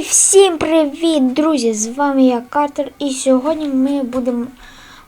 Всім привіт, друзі! З вами я Картер. І сьогодні ми будемо,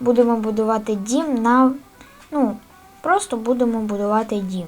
будемо будувати дім на. Ну, просто будемо будувати дім.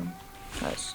Ось.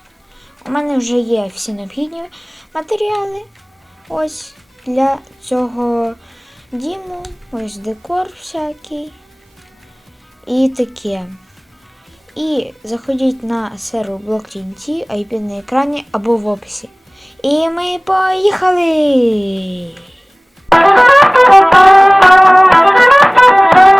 У мене вже є всі необхідні матеріали. Ось для цього діму. Ось декор всякий. І таке. І заходіть на сервер BlockTNT, IP на екрані або в описі. І ми поїхали!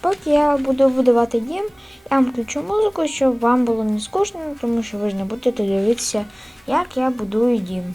Поки я буду будувати дім, я вам включу музику, щоб вам було не скучно, тому що ви ж не будете дивитися, як я будую дім.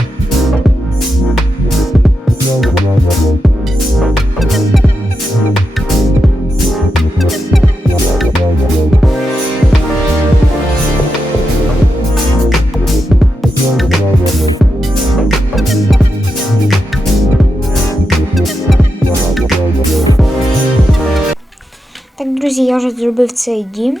Так, друзі, я вже зробив цей дім.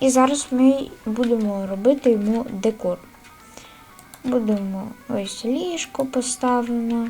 І зараз ми будемо робити йому декор. Будемо ось ліжко поставимо.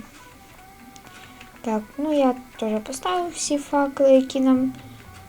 Так, ну я теж поставив всі факели, які нам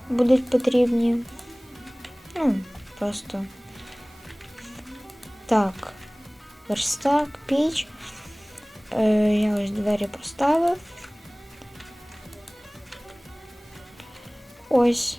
будуть потрібні. Ну, просто. Так, верстак, піч. Е, я ось двері поставив. Ось.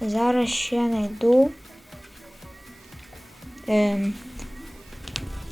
Зараз ще знайду. Ем,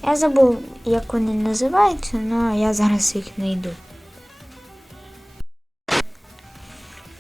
я забув, як вони називаються, але я зараз їх знайду.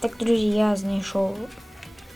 Так, друзі, я знайшов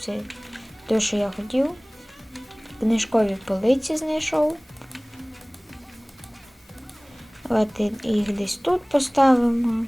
це те, що я хотів. Книжкові полиці знайшов. Давайте їх десь тут поставимо.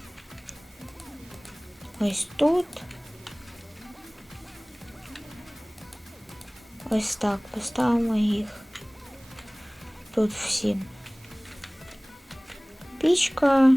Ось тут. Ось так поставимо їх. Тут всі. Пічка.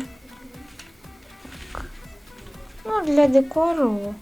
Ну, для декору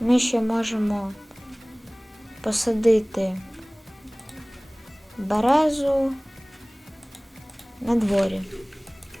ми ще можемо посадити березу на дворі.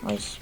Ось.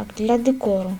Так, для декору.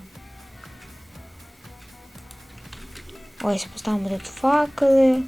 Ось, поставимо тут факели.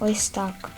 Ось так.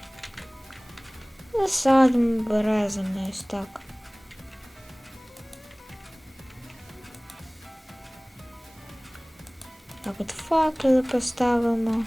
Засадимо березами ось так. Так от факели поставимо.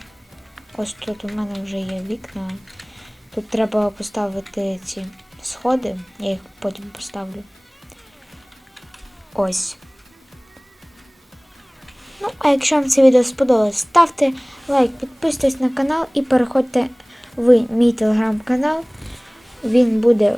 Ось тут у мене вже є вікна. Тут треба поставити ці сходи, я їх потім поставлю. Ось. Ну, а якщо вам це відео сподобалось, ставте лайк, підписуйтесь на канал і переходьте в мій телеграм-канал. Він буде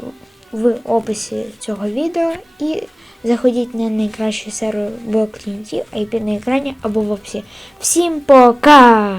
в описі цього відео. І заходіть на найкращий сервер в клієнті, IP на екрані або в описі. Всім пока!